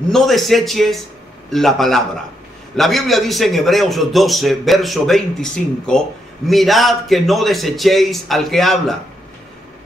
no deseches la palabra. La Biblia dice en Hebreos 12, verso 25, mirad que no desechéis al que habla.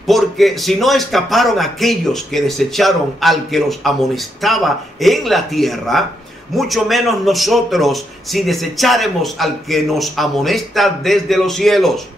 Porque si no escaparon aquellos que desecharon al que los amonestaba en la tierra, mucho menos nosotros si desecharemos al que nos amonesta desde los cielos,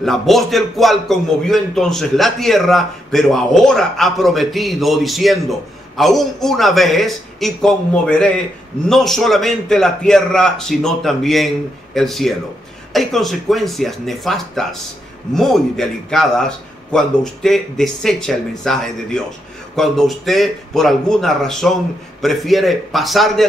la voz del cual conmovió entonces la tierra, pero ahora ha prometido diciendo, aún una vez y conmoveré no solamente la tierra, sino también el cielo. Hay consecuencias nefastas, muy delicadas, cuando usted desecha el mensaje de Dios. Cuando usted por alguna razón prefiere pasar de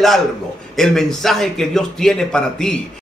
largo el mensaje que Dios tiene para ti